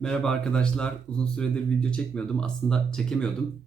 Merhaba arkadaşlar. Uzun süredir video çekmiyordum. Aslında çekemiyordum.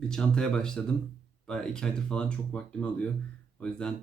Bir çantaya başladım. Bayağı iki aydır falan çok vaktimi alıyor. O yüzden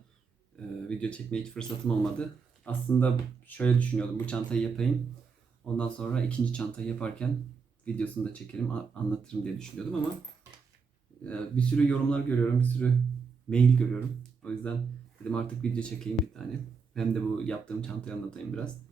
e, video çekmeye hiç fırsatım olmadı. Aslında şöyle düşünüyordum. Bu çantayı yapayım. Ondan sonra ikinci çantayı yaparken videosunu da çekerim, anlatırım diye düşünüyordum ama e, bir sürü yorumlar görüyorum, bir sürü mail görüyorum. O yüzden dedim artık video çekeyim bir tane. Hem de bu yaptığım çantayı anlatayım biraz.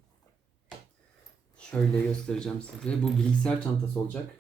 Şöyle göstereceğim size. Bu bilgisayar çantası olacak.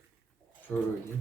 Şöyle.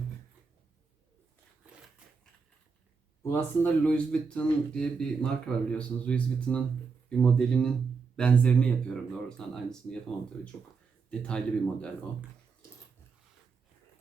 Bu aslında Louis Vuitton diye bir marka var biliyorsunuz. Louis Vuitton'ın bir modelinin benzerini yapıyorum. Doğrusu aynısını yapamam tabii çok detaylı bir model o.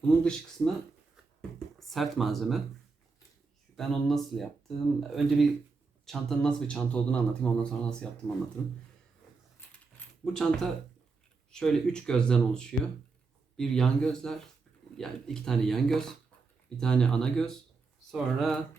Bunun dış kısmı sert malzeme. Ben onu nasıl yaptım? Önce bir çantanın nasıl bir çanta olduğunu anlatayım. Ondan sonra nasıl yaptığımı anlatırım. Bu çanta şöyle üç gözden oluşuyor. Bir yan gözler, yani iki tane yan göz, bir tane ana göz. Sonra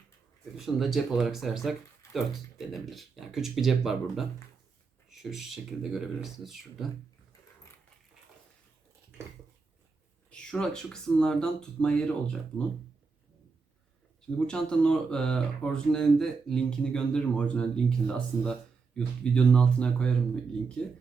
şunu da cep olarak sayarsak dört denebilir. Yani küçük bir cep var burada. Şu, şu şekilde görebilirsiniz şurada. Şu, şu kısımlardan tutma yeri olacak bunun. Şimdi bu çantanın or, e, orijinalinde linkini gönderirim. Orijinal linkini de aslında videonun altına koyarım linki.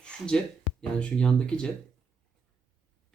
Şu cep yani şu yandaki cep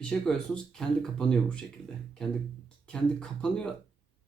bir şey koyuyorsunuz kendi kapanıyor bu şekilde. Kendi kendi kapanıyor.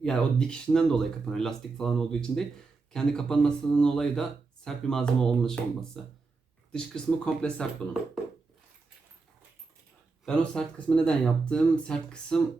Yani o dikişinden dolayı kapanıyor. Lastik falan olduğu için değil. Kendi kapanmasının olayı da sert bir malzeme olmuş olması. Dış kısmı komple sert bunun. Ben o sert kısmı neden yaptım? Sert kısım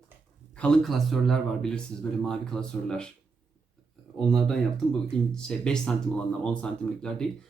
kalın klasörler var bilirsiniz böyle mavi klasörler. Onlardan yaptım. Bu şey 5 santim olanlar 10 santimlikler değil.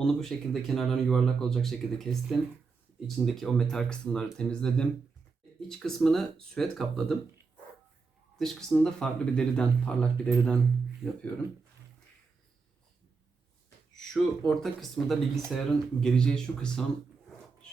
Onu bu şekilde kenarlarını yuvarlak olacak şekilde kestim. İçindeki o metal kısımları temizledim. İç kısmını süet kapladım. Dış kısmını da farklı bir deriden, parlak bir deriden yapıyorum. Şu orta kısmı da bilgisayarın geleceği şu kısım.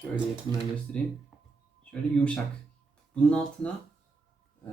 Şöyle yakından göstereyim. Şöyle yumuşak. Bunun altına e,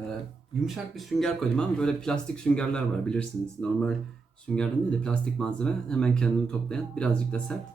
yumuşak bir sünger koydum ama böyle plastik süngerler var bilirsiniz. Normal süngerden değil de plastik malzeme hemen kendini toplayan birazcık da sert.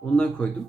Ondan koydum.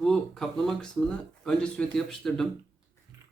Bu kaplama kısmını önce süvete yapıştırdım.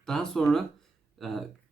Daha sonra e,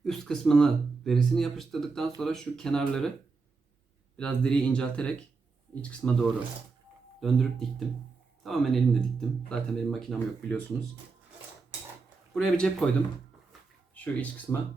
üst kısmını derisini yapıştırdıktan sonra şu kenarları biraz deriyi incelterek iç kısma doğru döndürüp diktim. Tamamen elimle diktim. Zaten benim makinem yok biliyorsunuz. Buraya bir cep koydum. Şu iç kısma.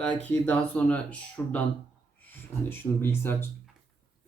Belki daha sonra şuradan hani şunu bilgisayar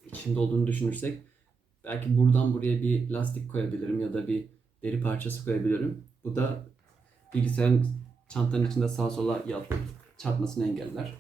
içinde olduğunu düşünürsek belki buradan buraya bir lastik koyabilirim ya da bir deri parçası koyabilirim. Bu da bilgisayarın çantanın içinde sağa sola yal- çarpmasını engeller.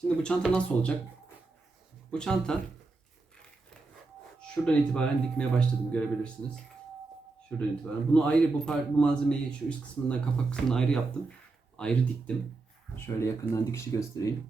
Şimdi bu çanta nasıl olacak? Bu çanta şuradan itibaren dikmeye başladım görebilirsiniz. Şuradan itibaren. Bunu ayrı bu, par- bu malzemeyi şu üst kısmından kapak kısmını ayrı yaptım. Ayrı diktim. Şöyle yakından dikişi göstereyim.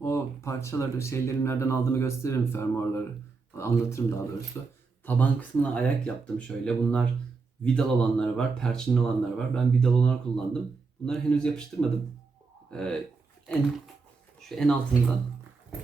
O parçaları, şeyleri nereden aldığımı gösteririm fermuarları. Anlatırım daha doğrusu. Taban kısmına ayak yaptım şöyle. Bunlar vidal olanları var, perçinli olanları var. Ben vidal olanı kullandım. Bunları henüz yapıştırmadım. Ee, en şu en altında.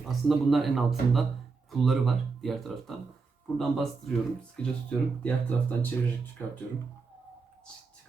Aslında bunlar en altında. Pulları var diğer taraftan. Buradan bastırıyorum, sıkıca tutuyorum. Diğer taraftan çevirerek çıkartıyorum.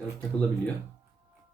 Çıkarıp takılabiliyor.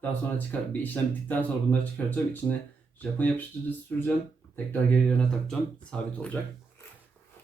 Daha sonra çıkar bir işlem bittikten sonra bunları çıkaracağım. İçine Japon yapıştırıcısı süreceğim. Tekrar geri yerine takacağım. Sabit olacak.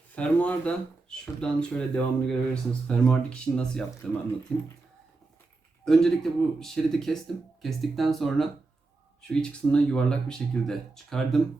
Fermuar da şuradan şöyle devamını görebilirsiniz. Fermuar dikişini nasıl yaptığımı anlatayım. Öncelikle bu şeridi kestim. Kestikten sonra şu iç kısmından yuvarlak bir şekilde çıkardım.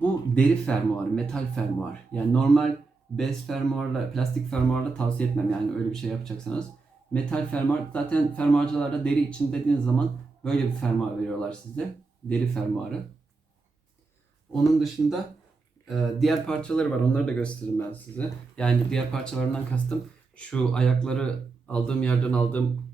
Bu deri fermuar, metal fermuar. Yani normal bez fermuarla, plastik fermuarla tavsiye etmem yani öyle bir şey yapacaksanız. Metal fermuar, zaten fermuarcılarda deri için dediğiniz zaman böyle bir fermuar veriyorlar size. Deri fermuarı. Onun dışında e, diğer parçaları var. Onları da gösteririm ben size. Yani diğer parçalarından kastım şu ayakları aldığım yerden aldığım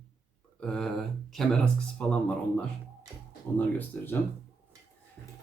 e, kemer askısı falan var onlar. Onları göstereceğim.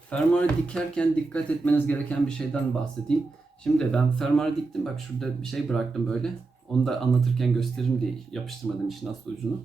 Fermuarı dikerken dikkat etmeniz gereken bir şeyden bahsedeyim. Şimdi ben fermuarı diktim. Bak şurada bir şey bıraktım böyle. Onu da anlatırken gösteririm diye yapıştırmadım işin aslı ucunu.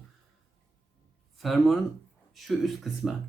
Fermuarın şu üst kısmı.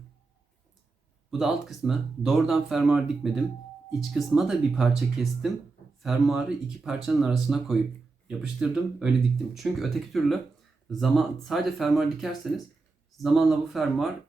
Bu da alt kısmı. Doğrudan fermuar dikmedim. İç kısma da bir parça kestim. fermuarı iki parçanın arasına koyup yapıştırdım. Öyle diktim. Çünkü öteki türlü zaman sadece fermuar dikerseniz zamanla bu fermuar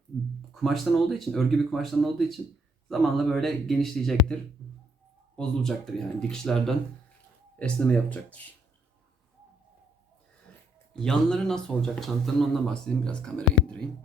kumaştan olduğu için, örgü bir kumaştan olduğu için zamanla böyle genişleyecektir. Bozulacaktır yani dikişlerden esneme yapacaktır. Yanları nasıl olacak çantanın ondan bahsedeyim. Biraz kamerayı indireyim.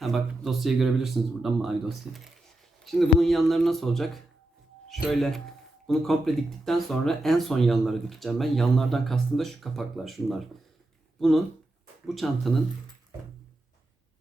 Ha bak dosyayı görebilirsiniz buradan mavi dosya. Şimdi bunun yanları nasıl olacak? Şöyle bunu komple diktikten sonra en son yanları dikeceğim ben. Yanlardan kastım da şu kapaklar şunlar. Bunun bu çantanın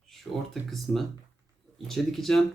şu orta kısmı içe dikeceğim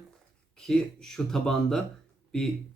ki şu tabanda bir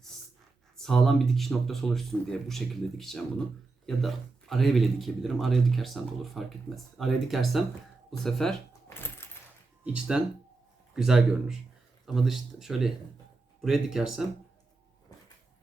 sağlam bir dikiş noktası oluşsun diye bu şekilde dikeceğim bunu. Ya da araya bile dikebilirim. Araya dikersem de olur fark etmez. Araya dikersem bu sefer içten güzel görünür. Ama dış şöyle buraya dikersem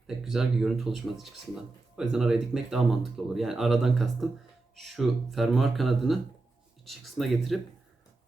pek güzel bir görüntü oluşmaz iç kısmından. O yüzden araya dikmek daha mantıklı olur. Yani aradan kastım şu fermuar kanadını iç kısmına getirip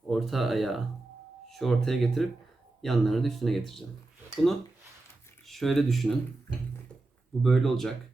orta ayağı şu ortaya getirip yanlarını da üstüne getireceğim. Bunu şöyle düşünün. Bu böyle olacak.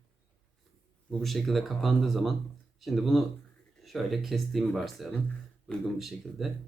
Bu bu şekilde kapandığı zaman şimdi bunu şöyle kestiğimi varsayalım. Uygun bir şekilde.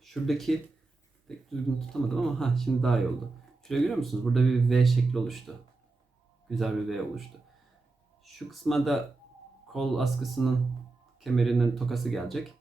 Şuradaki pek düzgün tutamadım ama ha şimdi daha iyi oldu. Şuraya görüyor musunuz? Burada bir V şekli oluştu. Güzel bir V oluştu. Şu kısma da kol askısının kemerinin tokası gelecek.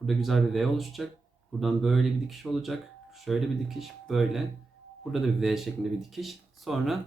Burada güzel bir V oluşacak. Buradan böyle bir dikiş olacak. Şöyle bir dikiş, böyle. Burada da bir V şeklinde bir dikiş. Sonra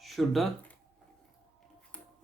şurada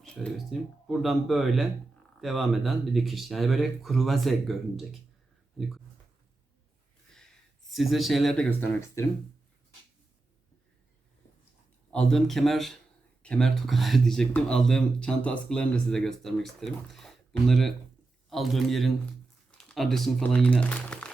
şöyle göstereyim. Buradan böyle devam eden bir dikiş. Yani böyle kruvaze görünecek. Hani Size şeyleri de göstermek isterim. Aldığım kemer kemer tokaları diyecektim. Aldığım çanta askılarını da size göstermek isterim. Bunları aldığım yerin adresini falan yine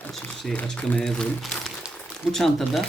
açık şey açıklamaya yazarım. Bu çantada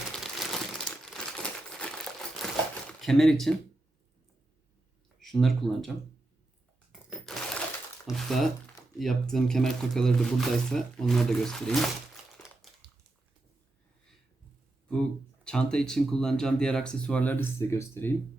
kemer için şunları kullanacağım. Hatta yaptığım kemer tokaları da buradaysa onları da göstereyim. Bu çanta için kullanacağım diğer aksesuarları da size göstereyim.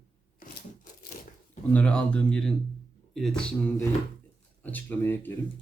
Onları aldığım yerin iletişiminde açıklamaya eklerim.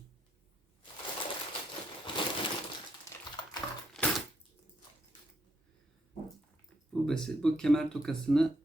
Bu bu kemer tokasını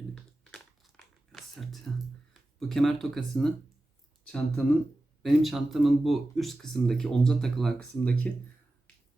şöyle biraz sert. Bu kemer tokasını çantanın benim çantamın bu üst kısımdaki omza takılan kısımdaki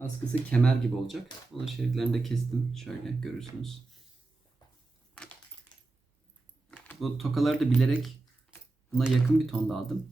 askısı kemer gibi olacak. Onun şeritlerini de kestim. Şöyle görürsünüz. Bu tokaları da bilerek buna yakın bir tonda aldım.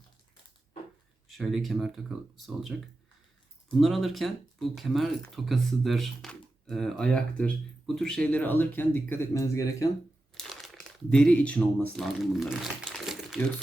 Şöyle kemer tokası olacak. Bunları alırken bu kemer tokasıdır, e, ayaktır. Bu tür şeyleri alırken dikkat etmeniz gereken deri için olması lazım bunların.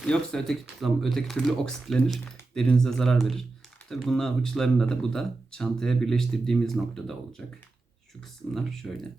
Yoksa, öteki, öteki türlü oksitlenir, derinize zarar verir. Tabi bunlar uçlarında da bu da çantaya birleştirdiğimiz noktada olacak. Şu kısımlar şöyle.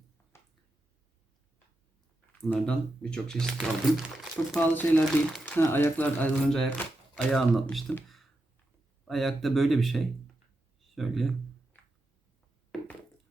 Bunlardan birçok çeşit aldım. Çok pahalı şeyler değil. Ha, ayaklar az önce ayak ayağı anlatmıştım. Ayakta böyle bir şey. Şöyle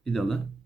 vidalı.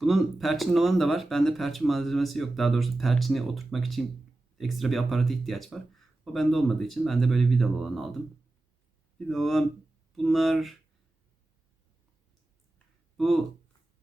Bunun perçinli olanı da var. Bende perçin malzemesi yok. Daha doğrusu perçini oturtmak için ekstra bir aparata ihtiyaç var. O bende olmadığı için ben de böyle vidalı olanı aldım. Vidalı olan bunlar bu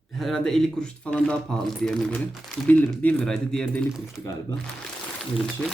herhalde 50 kuruş falan daha pahalı diğerine göre. Bu 1, lira, 1 liraydı. Diğeri de 50 kuruştu galiba. Öyle bir şey.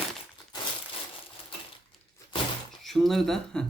Şunları da heh,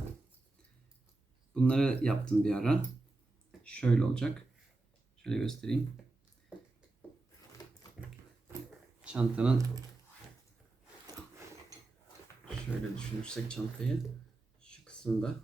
bunları yaptım bir ara. Şöyle olacak. Şöyle göstereyim. Çantanın şöyle düşünürsek çantayı şu kısımda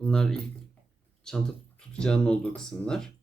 bunlar ilk çanta tutacağının olduğu kısımlar.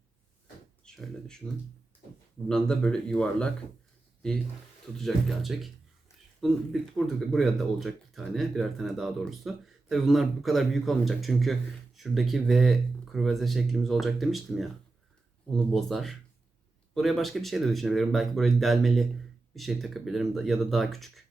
Şöyle düşünün. Buradan da böyle yuvarlak bir tutacak gelecek. Bunun burada, buraya da olacak bir tane, birer tane daha doğrusu. Tabii bunlar bu kadar büyük olmayacak çünkü şuradaki V kruvaze şeklimiz olacak demiştim ya. Onu bozar. Buraya başka bir şey de düşünebilirim. Belki buraya delmeli bir şey takabilirim ya da daha küçük.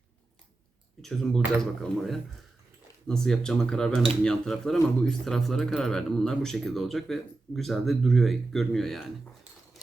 Bir çözüm bulacağız bakalım oraya. Nasıl yapacağıma karar vermedim yan taraflara ama bu üst taraflara karar verdim. Bunlar bu şekilde olacak ve güzel de duruyor, görünüyor yani.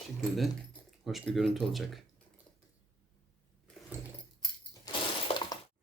şekilde hoş bir görüntü olacak.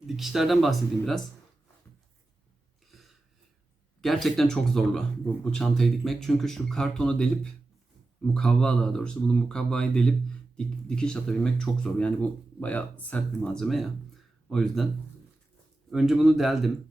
Dikişlerden bahsedeyim biraz. Gerçekten çok zorlu bu, bu çantayı dikmek. Çünkü şu kartonu delip mukavva daha doğrusu bunu mukavvayı delip dik- dikiş atabilmek çok zor. Yani bu bayağı sert bir malzeme ya. O yüzden önce bunu deldim.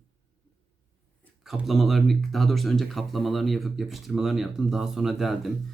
Kaplamalarını daha doğrusu önce kaplamalarını yapıp yapıştırmalarını yaptım. Daha sonra deldim.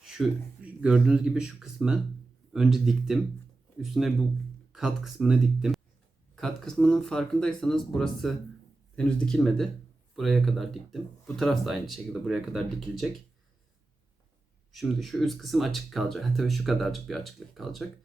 Şu gördüğünüz gibi şu kısmı önce diktim. Üstüne bu kat kısmını diktim. Kat kısmının farkındaysanız burası henüz dikilmedi. Buraya kadar diktim. Bu taraf da aynı şekilde buraya kadar dikilecek. Şimdi şu üst kısım açık kalacak. Ha, tabii şu kadarcık bir açıklık kalacak.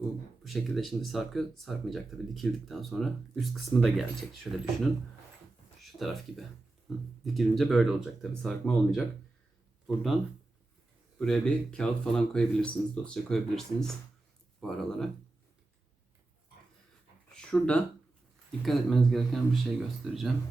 Bu, bu şekilde şimdi sarkı sarkmayacak tabii dikildikten sonra. Üst kısmı da gelecek. Şöyle düşünün. Şu taraf gibi. Dikilince böyle olacak tabii. Sarkma olmayacak. Buradan buraya bir kağıt falan koyabilirsiniz. Dosya koyabilirsiniz bu aralara. Şurada dikkat etmeniz gereken bir şey göstereceğim.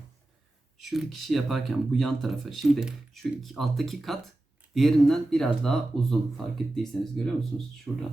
Şu dikişi yaparken bu yan tarafa. Şimdi şu alttaki kat diğerinden biraz daha uzun. Fark ettiyseniz görüyor musunuz? Şurada.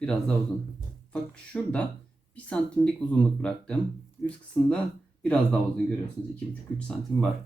Biraz daha uzun. Bak şurada bir santimlik uzunluk bıraktım. Üst kısımda biraz daha uzun görüyorsunuz. 2,5-3 santim var.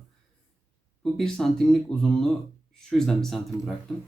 Bu bir santimlik uzunluğu şu yüzden bir santim bıraktım.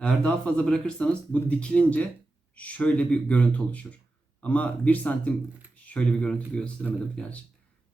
Eğer daha fazla bırakırsanız bu dikilince şöyle bir görüntü oluşur. Ama bir santim şöyle bir görüntü gösteremedim gerçi.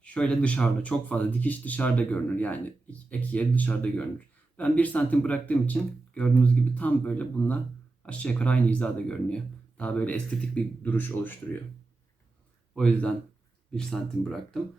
Şöyle dışarıda çok fazla dikiş dışarıda görünür yani ek yeri dışarıda görünür. Ben bir santim bıraktığım için gördüğünüz gibi tam böyle bununla aşağı yukarı aynı hizada görünüyor. Daha böyle estetik bir duruş oluşturuyor. O yüzden bir santim bıraktım.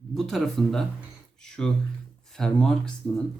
Bu tarafında şu fermuar kısmının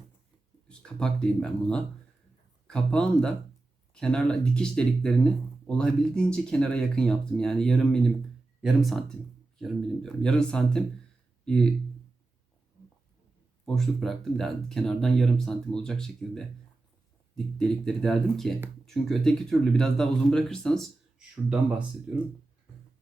kapak diyeyim ben buna. Kapağın da kenarla dikiş deliklerini olabildiğince kenara yakın yaptım. Yani yarım milim, yarım santim, yarım milim diyorum. Yarım santim bir boşluk bıraktım. Del, kenardan yarım santim olacak şekilde dik delikleri deldim ki. Çünkü öteki türlü biraz daha uzun bırakırsanız şuradan bahsediyorum.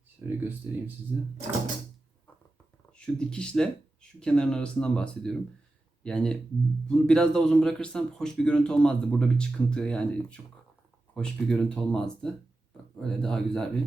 Şöyle göstereyim size. Şu dikişle şu kenarın arasından bahsediyorum. Yani bunu biraz daha uzun bırakırsam hoş bir görüntü olmazdı. Burada bir çıkıntı yani çok hoş bir görüntü olmazdı. Böyle daha güzel bir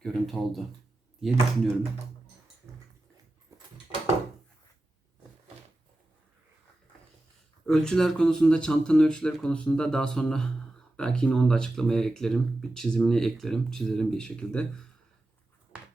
görüntü oldu diye düşünüyorum. Ölçüler konusunda, çantanın ölçüleri konusunda daha sonra belki yine onu da açıklamaya eklerim. Bir çizimini eklerim, çizerim bir şekilde.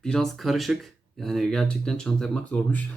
Biraz karışık. Yani gerçekten çanta yapmak zormuş.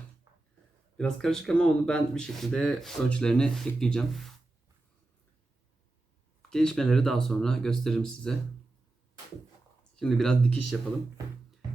Biraz karışık ama onu ben bir şekilde ölçülerini ekleyeceğim. Gelişmeleri daha sonra gösteririm size. Şimdi biraz dikiş yapalım.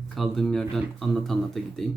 Kaldığım yerden anlat anlata gideyim.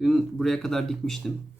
Dün buraya kadar dikmiştim.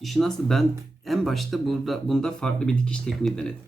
İşi nasıl? Ben en başta burada bunda farklı bir dikiş tekniği denedim.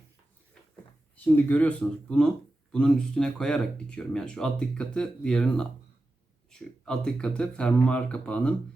Şimdi görüyorsunuz bunu bunun üstüne koyarak dikiyorum. Yani şu alttaki katı diğerinin şu alttaki katı fermuar kapağının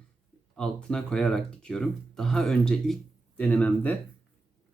altına koyarak dikiyorum. Daha önce ilk denememde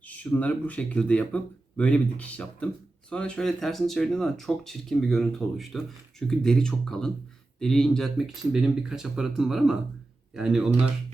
şunları bu şekilde yapıp böyle bir dikiş yaptım. Sonra şöyle tersini çevirdiğim zaman çok çirkin bir görüntü oluştu. Çünkü deri çok kalın. Deriyi inceltmek için benim birkaç aparatım var ama yani onlar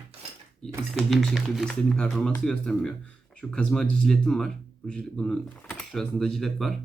istediğim şekilde istediğim performansı göstermiyor. Şu kazımacı jiletim var. Bunun şurasında jilet var.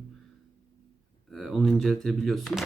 Ee, onu inceltebiliyorsun.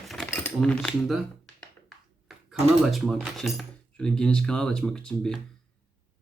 Onun dışında kanal açmak için şöyle geniş kanal açmak için bir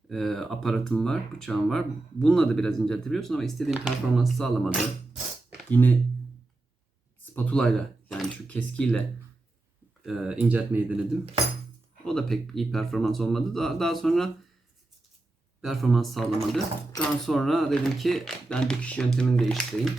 e, aparatım var, bıçağım var. Bununla da biraz inceltebiliyorsun ama istediğim performansı sağlamadı. Yine spatula ile yani şu keskiyle e, inceltmeyi denedim. O da pek iyi performans olmadı. Daha, daha sonra performans sağlamadı. Daha sonra dedim ki ben dikiş yöntemini değiştireyim.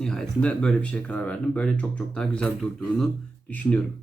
Nihayetinde böyle bir şeye karar verdim. Böyle çok çok daha güzel durduğunu düşünüyorum.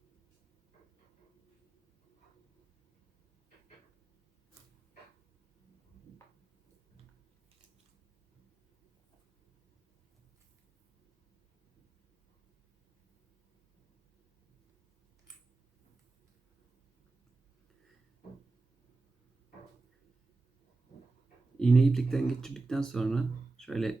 İğneyi iplikten geçirdikten sonra şöyle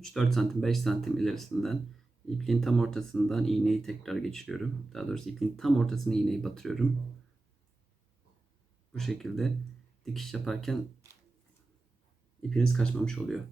3-4 santim 5 santim ilerisinden ipliğin tam ortasından iğneyi tekrar geçiriyorum. Daha doğrusu ipliğin tam ortasına iğneyi batırıyorum. Bu şekilde dikiş yaparken ipiniz kaçmamış oluyor.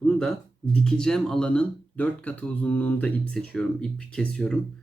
Bunu da dikeceğim alanın 4 katı uzunluğunda ip seçiyorum. ip kesiyorum.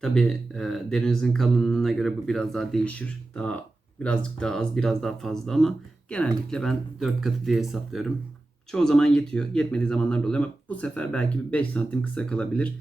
Tabi e, derinizin kalınlığına göre bu biraz daha değişir. Daha birazcık daha az, biraz daha fazla ama genellikle ben 4 katı diye hesaplıyorum. Çoğu zaman yetiyor. Yetmediği zamanlar da oluyor ama bu sefer belki bir 5 santim kısa kalabilir.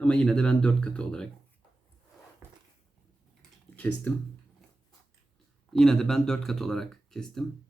Ama yine de ben 4 katı olarak kestim. Yine de ben 4 kat olarak kestim.